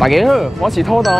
大家好，我是偷刀，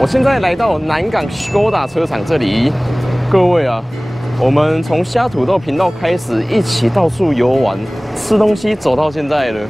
我现在来到南港 Skoda 车厂这里。各位啊，我们从虾土豆频道开始一起到处游玩、吃东西，走到现在了。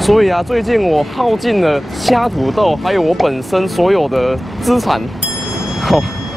所以啊，最近我耗尽了虾土豆，还有我本身所有的资产，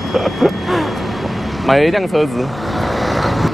买了一辆车子。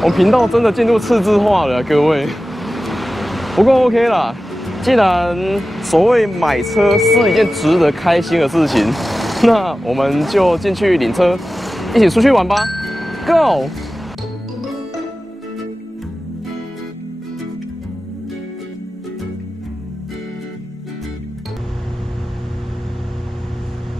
我频道真的进入次字化了，各位。不过 OK 啦。既然所谓买车是一件值得开心的事情，那我们就进去领车，一起出去玩吧，Go！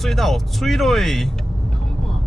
隧道，催泪。通过。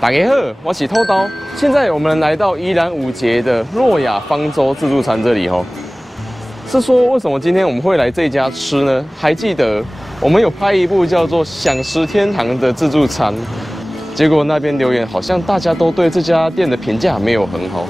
大家好，我是偷刀。现在我们来到宜兰五节的诺亚方舟自助餐这里哦。是说为什么今天我们会来这家吃呢？还记得我们有拍一部叫做《享食天堂》的自助餐，结果那边留言好像大家都对这家店的评价没有很好。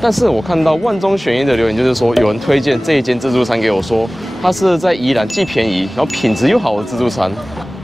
但是我看到万中选一的留言，就是说有人推荐这一间自助餐给我，说它是在宜兰既便宜，然后品质又好的自助餐。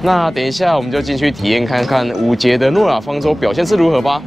那等一下我们就进去体验看看五节的诺亚方舟表现是如何吧。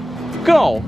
Go！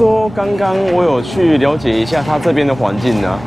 说刚刚我有去了解一下他这边的环境呢，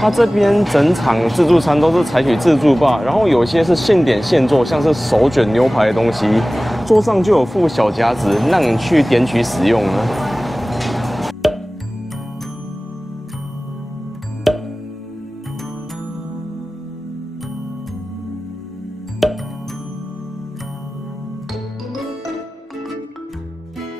他这边整场自助餐都是采取自助吧，然后有些是现点现做，像是手卷牛排的东西，桌上就有副小夹子让你去点取使用呢。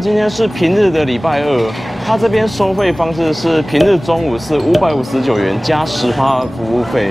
今天是平日的礼拜二，他这边收费方式是平日中午是五百五十九元加十趴服务费，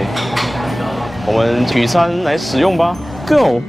我们取餐来使用吧，Go。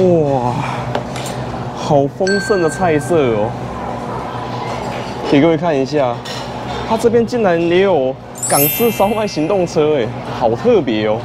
哇，好丰盛的菜色哦！给各位看一下，它这边竟然也有港式烧麦行动车，哎，好特别哦！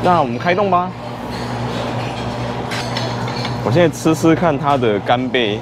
那我们开动吧！我现在吃吃看它的干贝。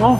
哦，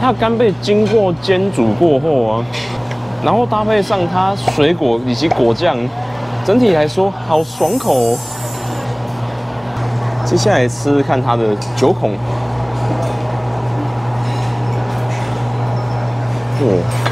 它干贝经过煎煮过后啊，然后搭配上它水果以及果酱，整体来说好爽口哦。接下来吃看它的九孔，哦。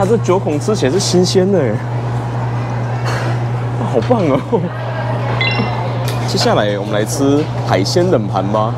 它这九孔吃起来是新鲜的，好棒哦！接下来我们来吃海鲜冷盘吧。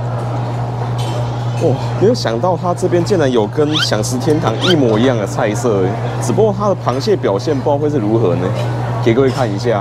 哇，没有想到它这边竟然有跟享食天堂一模一样的菜色，只不过它的螃蟹表现不知道会是如何呢？给各位看一下。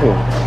哦，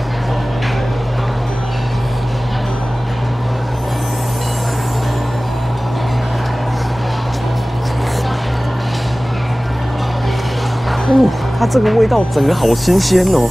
这个味道整个好新鲜哦。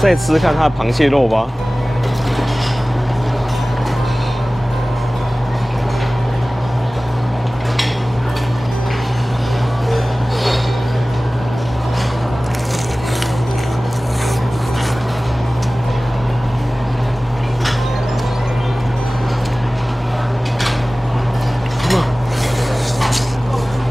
再吃看它的螃蟹肉吧。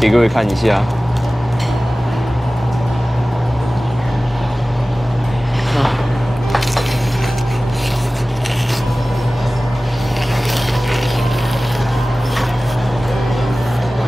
给各位看一下，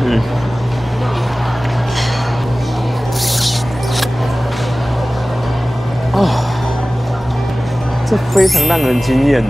嗯，啊，这非常让人惊艳呢。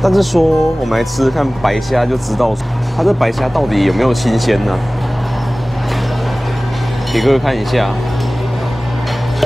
但是说，我们来吃看白虾就知道，它这白虾到底有没有新鲜呢？给各位看一下，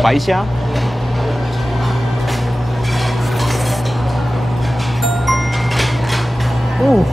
白虾，哦，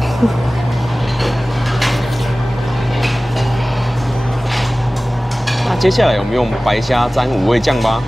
那接下来我们用白虾沾五味酱吧。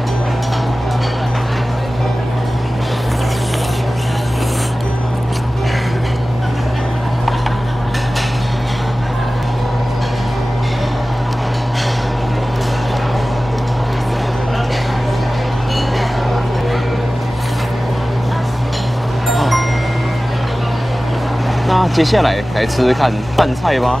接下来来吃吃看拌菜吧。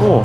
哦，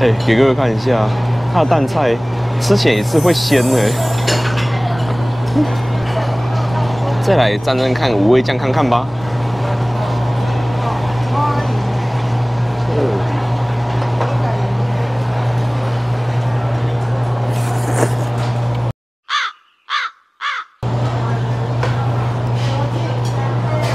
哎，给各位看一下，它的蛋菜吃起来也是会鲜的。再来蘸蘸看五味酱看看吧。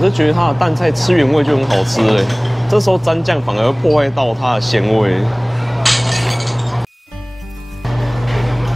我是觉得它的蛋菜吃原味就很好吃嘞，这时候沾酱反而破坏到它的鲜味。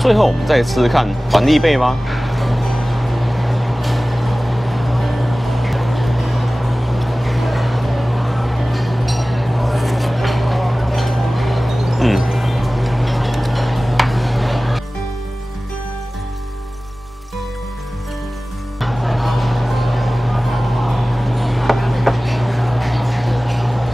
最后我们再吃吃看板栗贝吧。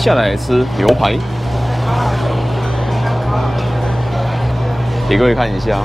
下来吃牛排，给各位看一下。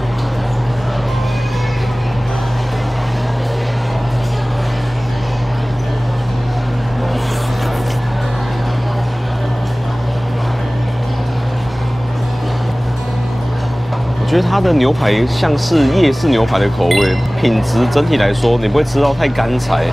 我觉得它的牛排像是夜市牛排的口味，品质整体来说你不会吃到太干柴，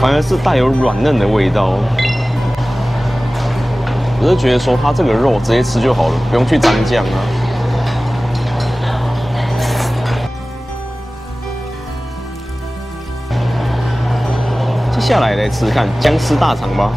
反而是带有软嫩的味道。我是觉得说，它这个肉直接吃就好了，不用去沾酱啊。接下来来吃看僵尸大肠吧。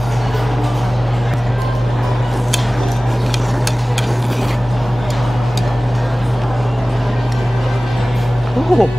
哦，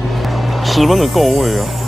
十分的够味啊。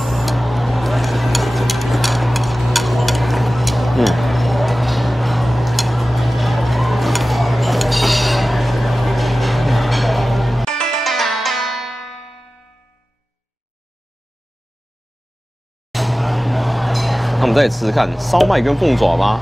我们再吃吃看烧麦跟凤爪吧。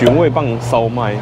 原味棒烧麦，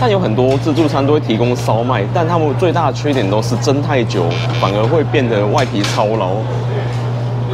但有很多自助餐都会提供烧麦，但他们最大的缺点都是蒸太久，反而会变得外皮超老。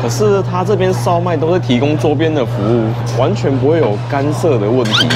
可是他这边烧麦都是提供周边的服务，完全不会有干涉的问题。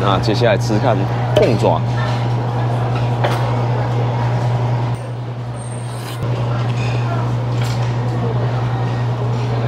那接下来吃看凤爪，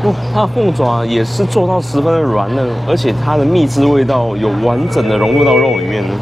哦，它的凤爪也是做到十分的软嫩，而且它的蜜汁味道有完整的融入到肉里面呢。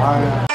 哦，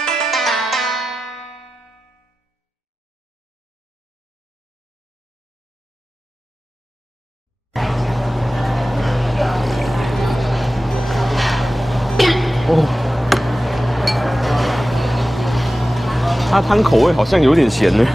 它汤口味好像有点咸呢。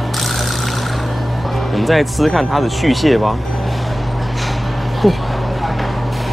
我们再吃看它的去蟹吧。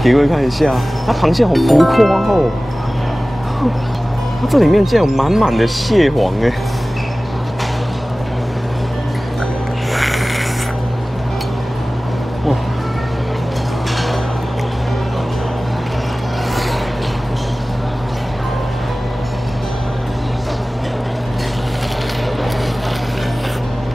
给各位看一下，它螃蟹好浮夸哦。它这里面竟然有满满的蟹黄哎。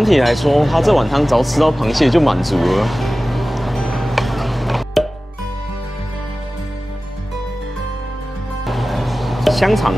整体来说，他这碗汤只要吃到螃蟹就满足了。香肠、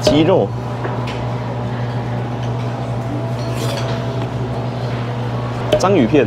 鸡肉。章鱼片，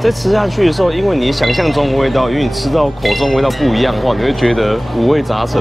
在吃下去的时候，因为你想象中的味道与你吃到口中味道不一样的话，你会觉得五味杂陈。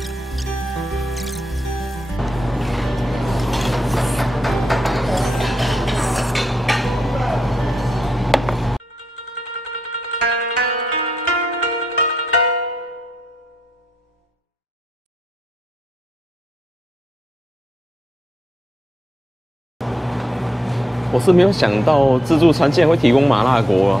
是没有想到自助餐竟然会提供麻辣锅啊！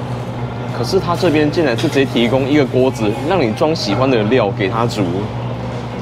可是他这边竟然是直接提供一个锅子，让你装喜欢的料给他煮，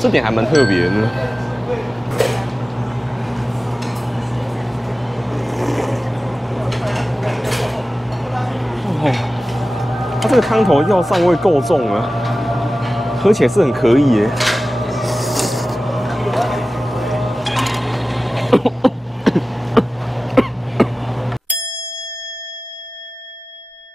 这点还蛮特别的。哦，它这个汤头药膳味够重啊，喝起来是很可以耶。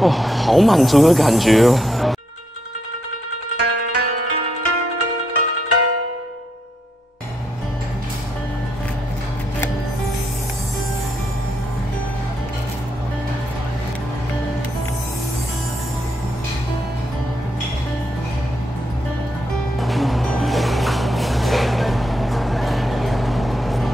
哇，好满足的感觉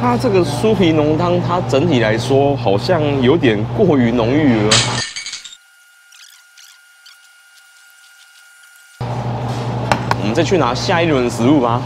它这个酥皮浓汤，它整体来说好像有点过于浓郁了。我们再去拿下一轮食物吧。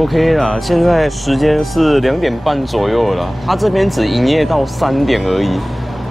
OK 啦，现在时间是两点半左右了，他这边只营业到三点而已，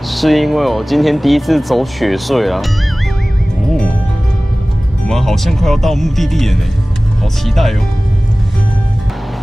是因为我今天第一次走雪隧啊。哦，我们好像快要到目的地了呢，好期待哦。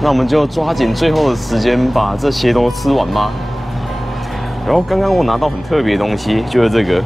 那我们就抓紧最后的时间把这些都吃完吧？然后刚刚我拿到很特别的东西，就是这个。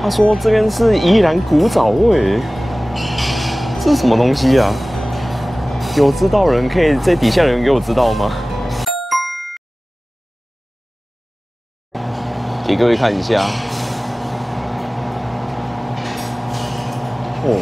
他说这边是宜兰古早味，这是什么东西啊？有知道人可以在底下人给我知道吗？给各位看一下。哦，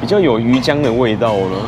比较有鱼浆的味道了，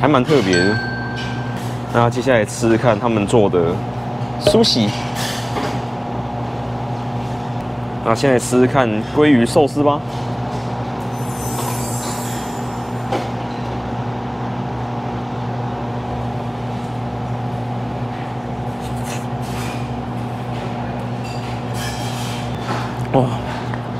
还蛮特别的。那接下来吃吃看他们做的苏喜。那现在吃吃看鲑鱼寿司吧。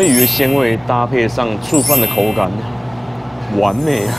鲑鱼的鲜味搭配上醋饭的口感，完美啊！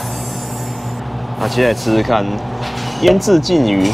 那现在吃吃看腌制鲫鱼，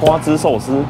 花枝寿司。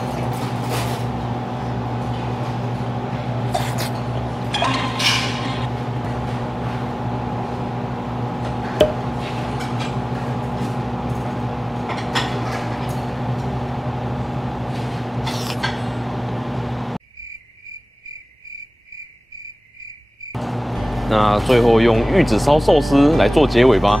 那最后用玉子烧寿司来做结尾吧。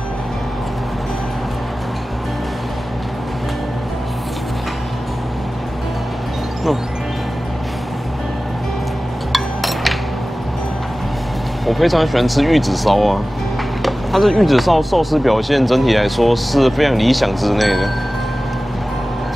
嗯，我非常喜欢吃玉子烧啊，它的玉子烧寿司表现整体来说是非常理想之内的。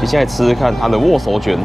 接下来吃吃看它的握手卷。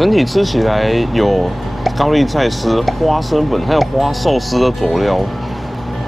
整体吃起来有高丽菜丝、花生粉，还有花寿司的佐料，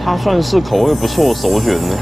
它算是口味不错的手卷呢。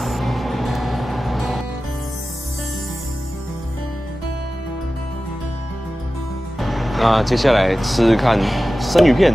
那接下来吃看生鱼片，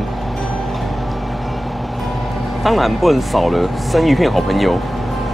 当然不能少了生鱼片好朋友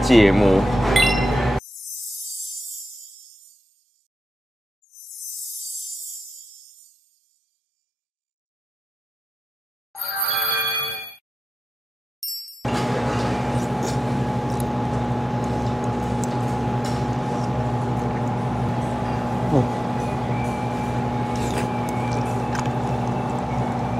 芥末。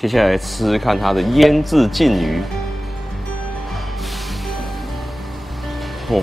接下来吃看它的腌制鲫鱼，哦，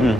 嗯，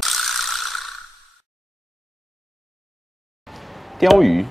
鲷鱼，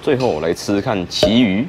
最后来吃看旗鱼。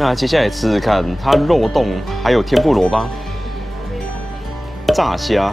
那接下来吃吃看，它肉冻还有天妇罗吧，炸虾。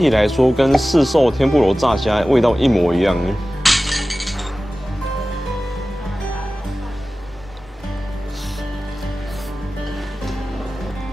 整体来说跟市售天妇罗炸虾味道一模一样。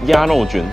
鸭肉卷。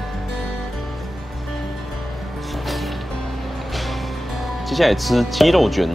接下来吃鸡肉卷。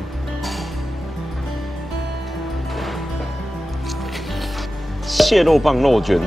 蟹肉棒肉卷。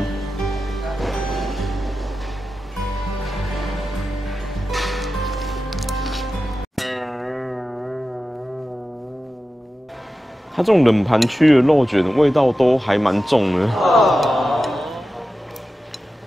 这种冷盘区的肉卷味道都还蛮重的，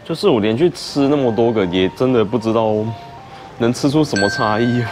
就是我连续吃那么多个，也真的不知道能吃出什么差异。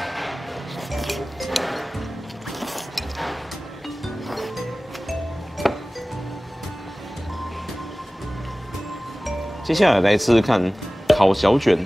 接下来来吃吃看烤小卷。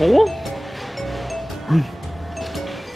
哦，嗯，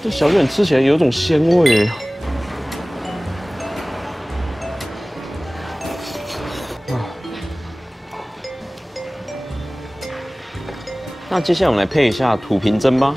这小卷吃起来有种鲜味。啊，那接下来我们来配一下土瓶蒸吧。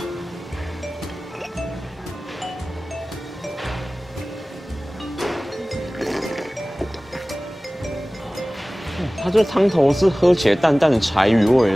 它这汤头是喝起来淡淡的柴鱼味，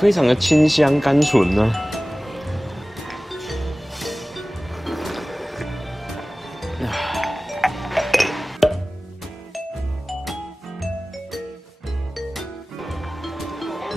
非常的清香甘醇呢。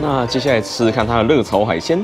那接下来吃看它的热炒海鲜，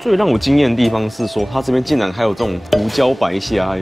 最让我惊艳的地方是说，它这边竟然还有这种胡椒白虾。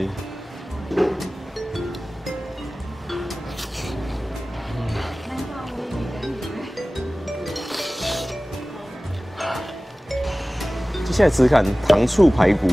现在吃看糖醋排骨，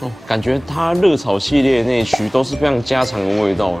哦，感觉它热炒系列那区都是非常家常的味道。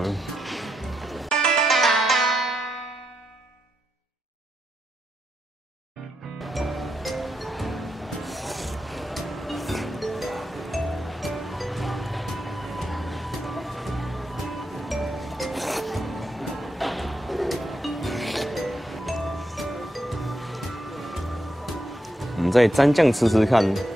再沾酱吃吃看。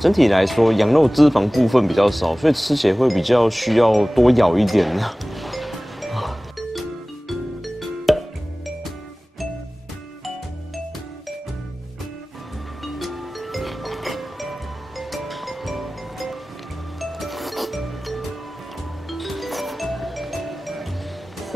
整体来说，羊肉脂肪部分比较少，所以吃起来会比较需要多咬一点。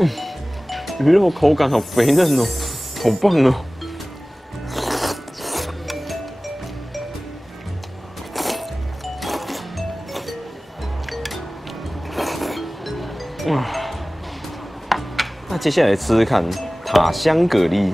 嗯，鱼肉口感好肥嫩哦，好棒哦！哇，那接下来吃吃看塔香蛤蜊。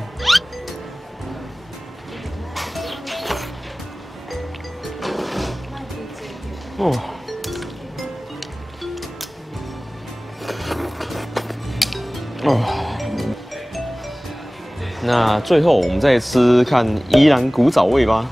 最后我们再吃看宜兰古早味吧。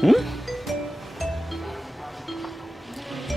嗯，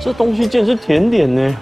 这东西竟然是甜点呢。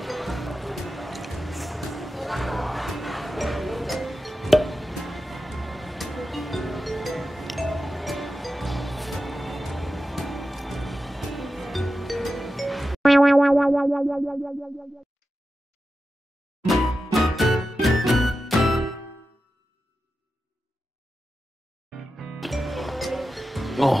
哦，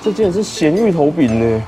这竟然是咸芋头饼呢！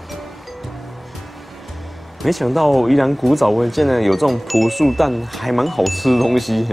没想到宜兰古早味竟然有这种朴素但还蛮好吃的东西。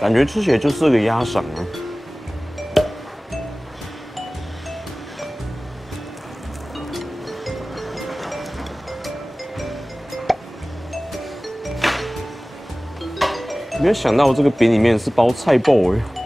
感觉吃起来就是个鸭嗓啊。没有想到这个饼里面是包菜包哎、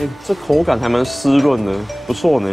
哎，这口感还蛮湿润的，不错呢。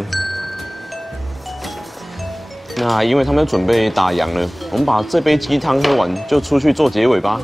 那因为他们准备打烊了，我们把这杯鸡汤喝完就出去做结尾吧。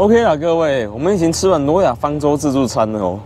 OK 啦，各位，我们已经吃完诺亚方舟自助餐了哦。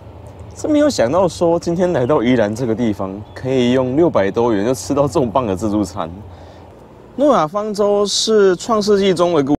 真没有想到说，今天来到宜兰这个地方，可以用六百多元就吃到这么棒的自助餐。诺亚方舟是创世纪中的故，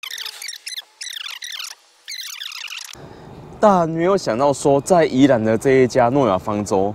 但没有想到说，在宜兰的这一家诺亚方舟，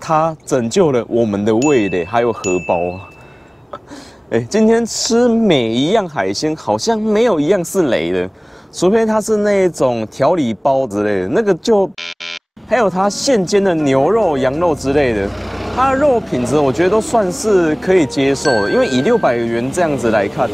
它拯救了我们的味蕾还有荷包啊！哎，今天吃每一样海鲜，好像没有一样是雷的。除非它是那种调理包之类的，那个就还有它现煎的牛肉、羊肉之类的，它的肉品质我觉得都算是可以接受的。因为以六百元这样子来看，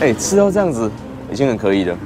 哎，吃到这样子已经很可以了。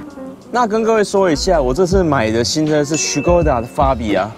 那跟各位说一下，我这次买的新车是 Skoda 的法比啊。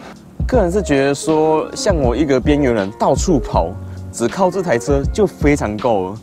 个人是觉得说，像我一个边缘人到处跑，只靠这台车就非常够了。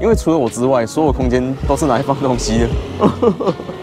因为除了我之外，所有空间都是拿来放东西的。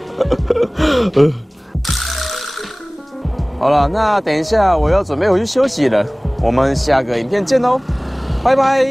好了，那等一下我要准备回去休息了，我们下个影片见喽，拜拜。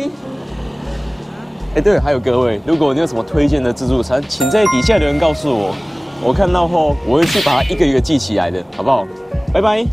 哎，对，还有各位，如果你有什么推荐的自助餐，请在底下留言告诉我，我看到后我会去把它一个一个记起来的，好不好？拜拜。